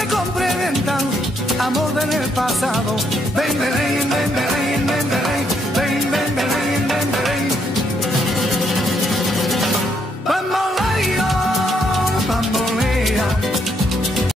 te complementan, amor del pasado. Ven, ven, ven.